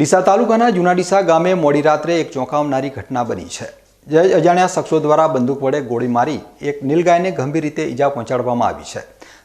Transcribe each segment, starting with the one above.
ડીસા તાલુકાના જુનાડીસા ગામે મોડી રાત્રે એક ચોંકાવનારી ઘટના બની છે. જે અજાણ્યા શખ્સો દ્વારા બંદૂક વડે ગોળી મારી એક નીલગાયને ગંભીર રીતે ઈજા પહોંચાડવામાં આવી છે,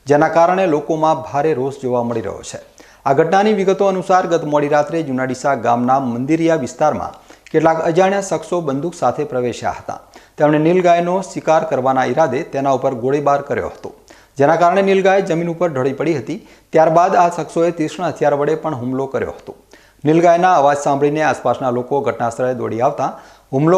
જેના કારણે લોકોમાં ભારે રોષ જોવા મળી રહ્યો છે. આ ઘટનાની વિગતો અનુસાર ગત મોડી રાત્રે જુનાડીસા ગામના મંદિરિયા વિસ્તારમાં કેટલાક અજાણ્યા શખ્સો બંદૂક સાથે પ્રવેશ્યા હતા. તેમણે નીલગાયનો શિકાર કરવાના ઈરાદે તેના ઉપર ગોળીબાર કર્યો હતો. જેના કારણે નીલગાય જમીન ઉપર ઢળી પડી હતી. ત્યારબાદ આ શખ્સોએ તીક્ષ્ણ હથિયાર વડે પણ હુમલો કર્યો હતો. નીલગાયના અવાજ સાંભળીને આસપાસના લોકો ઘટનાસ્થળે દોડી આવતા હુમલો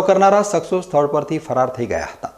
કરનારા શખ્સો સ્થળ પરથી ફરાર થઈ ગયા હતા.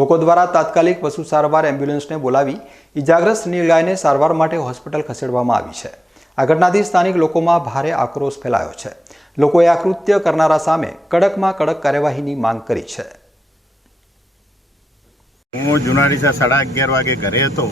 લોકો દ્વારા તાત્કાલિક પશુ સારવાર એમ્બ્યુલન્સને બોલાવી ઇજાગ્રસ્ત નીલગાયને સારવાર માટે હોસ્પિટલ ખસેડવામાં આવી છે. આ ઘટનાથી સ્થાનિક લોકોમાં ભારે આક્રોશ ફેલાયો છે. લોકોએ આ કૃત્ય કરનારા સામે કડકમાં કડક કાર્યવાહીની માંગ કરી છે. હું જુનાડીસા સાડા અગિયાર વાગે ઘરે હતો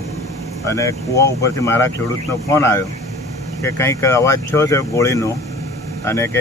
અને કૂવા ઉપરથી મારા ખેડૂતનો ફોન આવ્યો કે કંઈક અવાજ થયો છે ગોળીનો. અને કે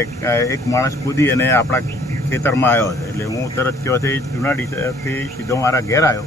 એક માણસ કૂદી અને આપણા ખેતરમાં આવ્યો છે. એટલે હું તરત ત્યાંથી જુનાડીસાથી સીધો મારા ઘેર આવ્યો.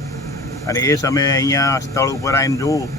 અને એ સમયે અહીંયા સ્થળ ઉપર આવીને જોઉં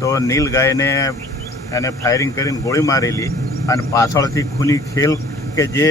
તો નીલ ગાયને એને ફાયરિંગ કરીને ગોળી મારેલી અને પાછળથી ખૂની ખેલ કે જે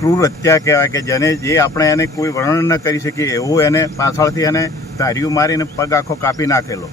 ક્રૂર હત્યા કહેવાય કે જેને જે આપણે એને કોઈ વર્ણન ન કરી શકીએ એવું એને પાછળથી એને ધાર્યું મારીને પગ આખો કાપી નાખેલો.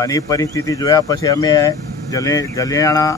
અને એ પરિસ્થિતિ જોયા પછી અમે જલે જલિયાણા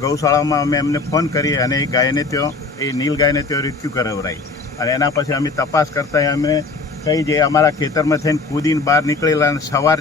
ગૌશાળામાં અમે એમને ફોન કરી અને એ ગાયને ત્યાં, એ નીલ ગાયને ત્યાં રીત્યુ કરાવરાઈ અને એના પછી અમે તપાસ કરતા અમે કઈ જે અમારા ખેતરમાં થઈને કૂદીને બહાર નીકળેલા અને સવાર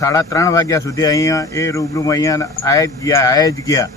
સાડા ત્રણ વાગ્યા સુધી અહીંયા એ રૂબરૂમાં અહીંયા આયા જ ગયા આયા જ ગયા.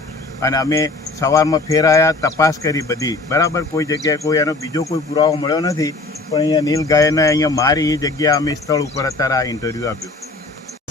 અને અમે સવારમાં ફેરાયા, તપાસ કરી બધી. બરાબર, કોઈ જગ્યાએ કોઈ એનો બીજો કોઈ પુરાવો મળ્યો નથી, પણ અહીંયા નીલ ગાયને અહીંયા મારી એ જગ્યા અમે સ્થળ ઉપર અત્યારે આ ઇન્ટરવ્યૂ આપ્યું.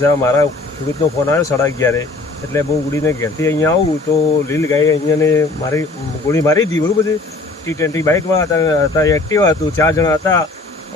જ્યાં મારા ખેડૂતનો ફોન આવ્યો સાડા અગિયારે. એટલે બહુ ઉડીને ઘેરથી અહીંયા આવું તો લીલ ગાય અહીંયાને મારી, ગોળી મારી હતી બરાબર છે? ટી ટ્વેન્ટી બાઇકમાં હતા હતા એક્ટિવા હતું, ચાર જણા હતા.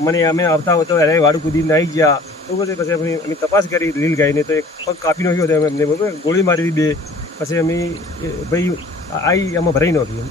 મને અમે આવતા હોય તો એને વાડું કૂદીને આવી ગયા. બરાબર છે? પછી અમે અમે તપાસ કરી લીલ ગાયને, તો એક પગ કાપી નાખ્યો હતો એમને, બરાબર? ગોળી મારી હતી પછી અમે ભાઈ આવી એમાં ભરાઈ નહોતી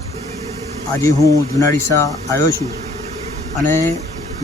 આજે હું જુનાડીસા આવ્યો છું અને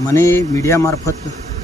મને મીડિયા મારફત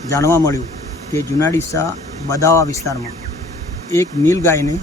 જાણવા મળ્યું કે જુનાડીસા બદાવા વિસ્તારમાં એક નીલ ગાયને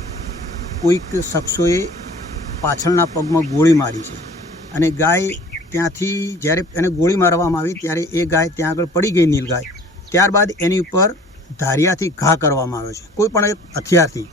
કોઈક શખ્સોએ પાછળના પગમાં ગોળી મારી છે. અને ગાય ત્યાંથી જ્યારે એને ગોળી મારવામાં આવી ત્યારે એ ગાય ત્યાં આગળ પડી ગઈ નીલ ગાય ત્યારબાદ એની ઉપર ધારિયાથી ઘા કરવામાં આવ્યો છે. કોઈ પણ એક હથિયારથી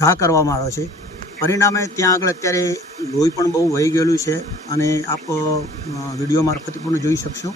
ઘા કરવામાં આવ્યો છે. પરિણામે ત્યાં આગળ અત્યારે લોહી પણ બહુ વહી ગયેલું છે અને આપ વીડિયો મારફતે પણ જોઈ શકશો.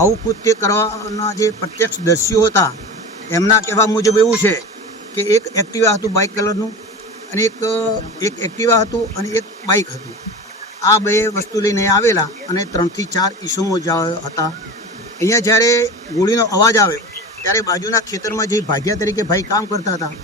આવું કૃત્ય કરવાના જે પ્રત્યક્ષ દર્શીઓ હતા, એમના કહેવા મુજબ એવું છે કે એક એક્ટિવા હતું બાઇક કલરનું અને એક એક એક્ટિવા હતું અને એક બાઇક હતું. આ બે વસ્તુ લઈને આવેલા અને ત્રણથી ચાર ઈસમો હતા. અહીંયા જ્યારે ગોળીનો અવાજ આવ્યો, ત્યારે બાજુના ખેતરમાં જે ભાગ્યા તરીકે ભાઈ કામ કરતા હતા,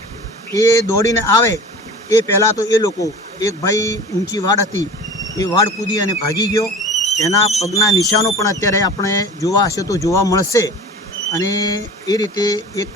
એ દોડીને આવે, એ પહેલાં તો એ લોકો, એક ભાઈ ઊંચી વાડ હતી, એ વાડ કૂદી અને ભાગી ગયો. એના પગના નિશાનો પણ અત્યારે આપણે જોવા હશે તો જોવા મળશે. અને એ રીતે એક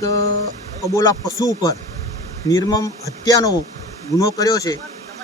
અબોલા પશુ ઉપર નિર્મમ હત્યાનો ગુનો કર્યો છે,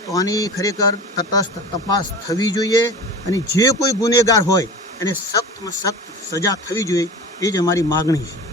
તો આની ખરેખર તટસ્થ તપાસ થવી જોઈએ અને જે કોઈ ગુનેગાર હોય, એને સખ્તમાં સખ્ત સજા થવી જોઈએ, એ જ અમારી માગણી છે.